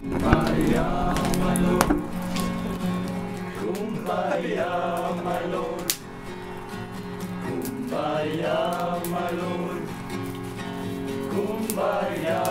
Kumbaya, my Lord. Kumbaya, my Lord. Kumbaya, my Lord. Kumbaya.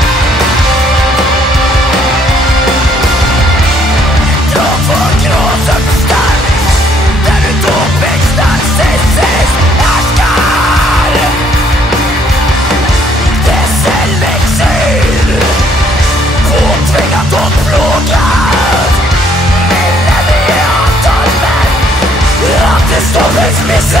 med sig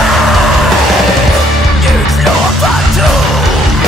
Utlovad dom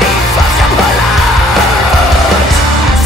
I falska palats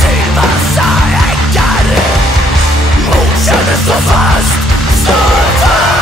Sylvassa äggar Mordkärnor står fast Står fast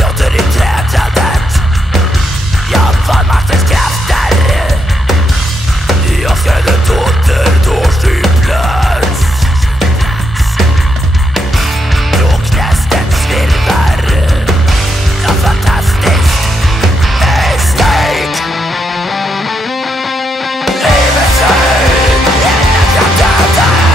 Låter i trädandet Jag vann makten